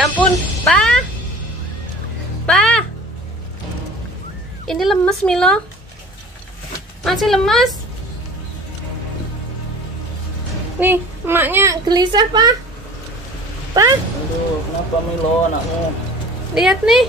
Ya ampun, Pa. Pa. Ini lemes Milo. Masih lemes. Nih, emaknya gelisah, Pa. Pa, Aduh, kenapa Milo anakmu? lihat nih.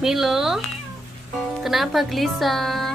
Milo, kenapa gelisah?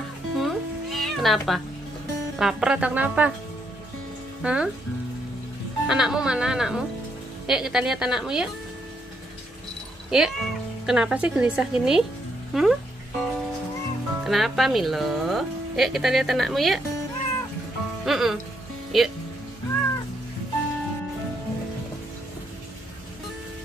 Kenapa? Lapar atau kenapa? Hah? Anakmu mana anakmu? Yuk kita lihat anakmu ya. Yuk, kenapa sih gelisah gini? Hmm? Kenapa Milo? Yuk kita lihat anakmu ya. Mm Yuk.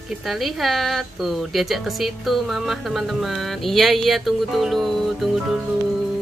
Kita lihat tuh diajak ke situ mama teman-teman. Iya iya tunggu dulu, tunggu dulu.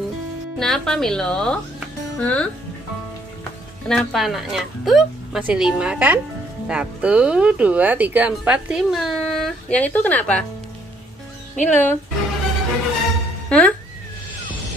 Kenapa Milo? Hah? Kenapa anaknya? Tuh masih lima kan? Satu, dua, tiga, empat, lima. Yang itu kenapa? Milo? Hah?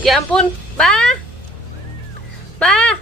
Ya ampun, Pa. Pa.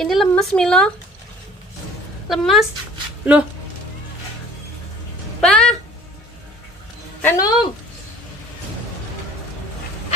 Ini lemes Milo. Lemes. Loh. Pa. Hanum.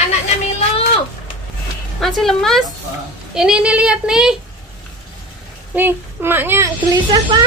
Anaknya Milo. Masih lemes. Ini ini lihat nih. Nih, emaknya gelisah, Pa.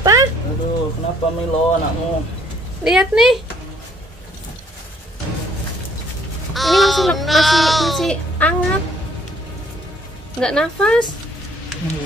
Pa, Aduh, kenapa Milo anakmu? lihat nih. Ini masih le- masih masih hangat. Nggak nafas.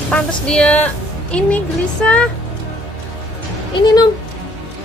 Pantas dia ini gelisah. Ini Num.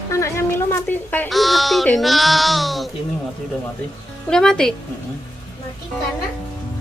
Anaknya Milo mati kayaknya mati deh Num. Mati nih, mati udah mati. Udah mati? Mm-mm. mati karena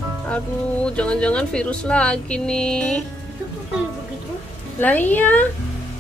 Aduh, jangan-jangan virus lagi nih. itu kok kayak begitu Lah iya.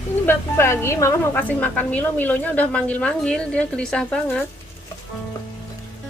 Ini pagi-pagi mama mau kasih makan Milo, Milonya udah manggil-manggil, dia gelisah banget.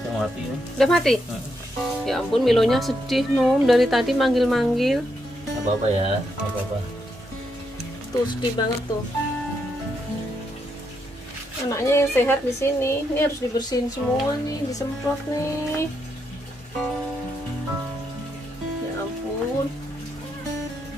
Yang mati nih. Udah mati? Mm. Ya ampun, Milonya sedih, Num. Dari tadi manggil-manggil. Apa-apa ya, apa-apa. Tuh, sedih banget tuh. Anaknya yang sehat di sini. Ini harus dibersihin semua nih, disemprot nih. Ya ampun.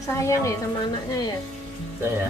Sayang ya sama anaknya ya. Saya.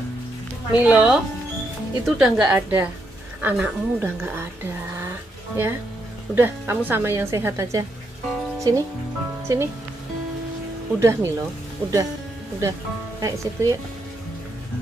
Milo, itu udah nggak ada. Anakmu udah nggak ada, ya. Udah, kamu sama yang sehat aja. Sini, sini. Udah Milo, udah, udah. Kayak situ ya.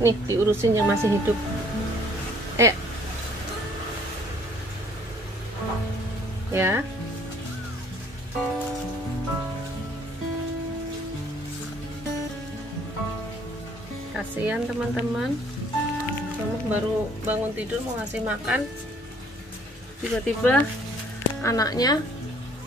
Nih, diurusin yang masih hidup. Eh. Ya. Kasihan teman-teman. Kamu baru bangun tidur mau ngasih makan. Tiba-tiba anaknya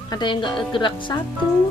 ada yang nggak gerak satu.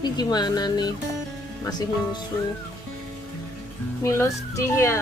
Ini gimana nih? Masih nyusu. Milo sedih ya.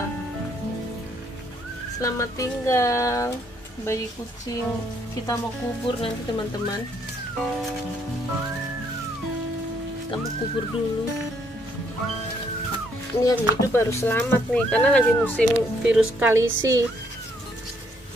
Selamat tinggal bayi kucing. Kita mau kubur nanti teman-teman. Kamu kubur dulu. Ini yang hidup harus selamat nih karena lagi musim virus kalisi.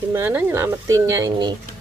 Gimana nyelamatinnya ini?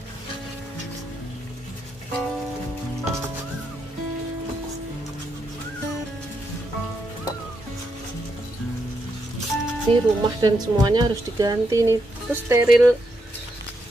Ini rumah dan semuanya harus diganti nih. Terus steril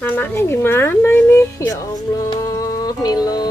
anaknya gimana ini? Ya Allah Milo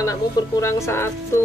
anakmu berkurang satu.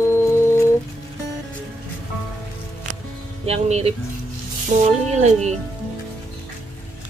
Yang mirip Molly lagi.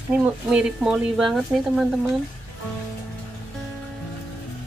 Ini mirip Molly banget nih teman-teman.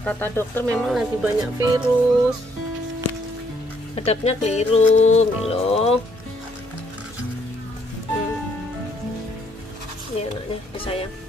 Kata dokter memang lagi banyak virus. Hadapnya keliru Milo. Hmm. ini anaknya disayang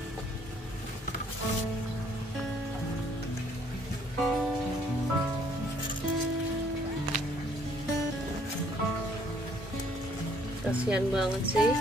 kasihan banget sih.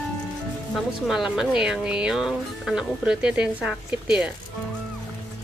Kamu semalaman ngeyang-ngeyong. Anakmu berarti ada yang sakit ya?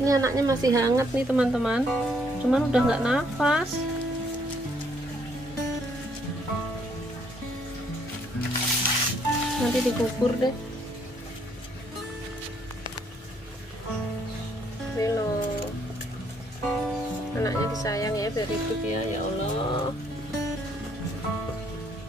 Ini anaknya masih hangat nih teman-teman. Cuman udah nggak nafas. Nanti dikubur deh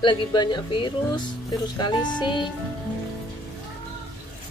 lagi banyak virus virus kalisi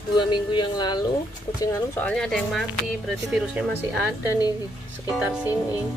dua minggu yang lalu kucing anu soalnya ada yang mati. Berarti virusnya masih ada nih di sekitar sini.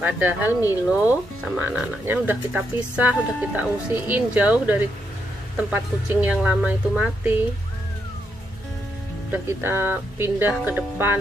Padahal Milo sama anak-anaknya udah kita pisah udah kita ungsiin jauh dari tempat kucing yang lama itu mati. Udah kita pindah ke depan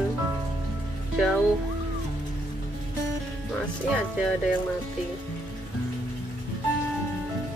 jauh masih aja ada yang mati.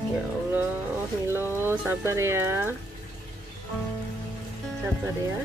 Ya Allah Milo sabar ya. Sabar ya.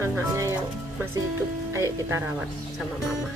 Anaknya yang masih hidup ayo kita rawat sama mama.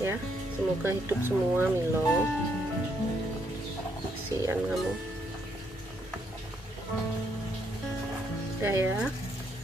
Ya semoga hidup semua Milo. Kasihan kamu. Udah ya.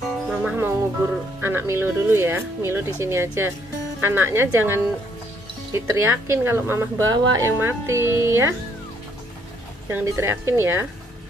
Mama mau ngubur anak Milo dulu ya. Milo di sini aja anaknya jangan diteriakin kalau Mama bawa yang mati ya. Jangan diteriakin ya.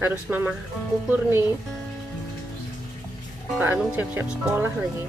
Harus Mama kubur nih. Kak Anung siap-siap sekolah lagi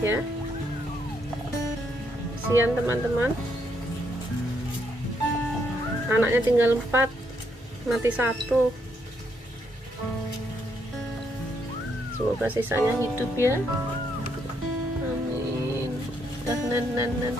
ya. Kasihan teman-teman. Anaknya tinggal empat mati satu. Semoga sisanya hidup ya nan nan nan.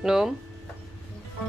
Nom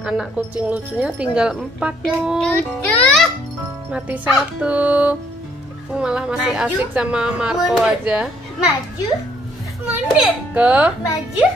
anak kucing lucunya tinggal empat Nom. Mati satu. Oh, malah masih Maju, asik sama Marco mundur. aja. Maju. Mundur. ke? Maju.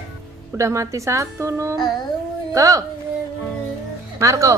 udah mati satu Nom. Oh, Go. Marco.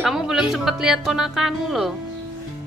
Kamu belum sempat lihat ponakanmu loh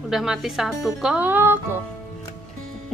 udah mati satu kok. Kok?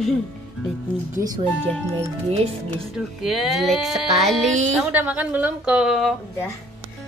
Nih guys wajahnya guys guys. Aduh, guys. Jelek sekali. Kamu udah makan belum kok? Udah.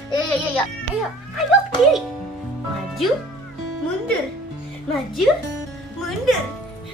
Ayo ayo ayo Ayo ayo kiri. Maju Mundur. Maju Mundur.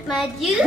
Maju.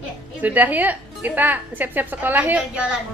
Ya, yuk. Sudah yuk, kita siap-siap sekolah yuk. jalan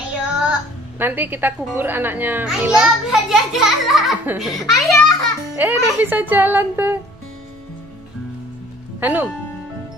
Ayo. Nanti kita kubur anaknya Ayo belajar jalan. Ayo Eh, udah bisa jalan tuh. Hanum,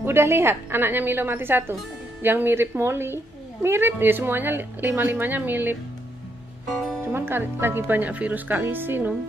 udah lihat anaknya Milo mati satu? Yang mirip Molly. Mirip, ya semuanya li- lima-limanya mirip. Cuman kali- lagi banyak virus kalisi, Num.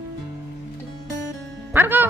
Marco,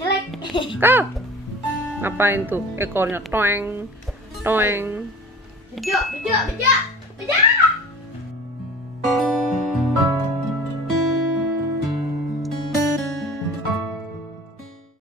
Jelek kau ngapain tuh? Ekornya toeng, toeng. Bejok bejok bejok Bejok